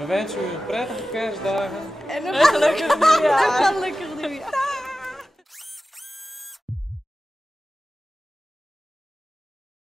We wensen u een prettige kerstdagen. En een gelukkig nieuwjaar. Gelukkig.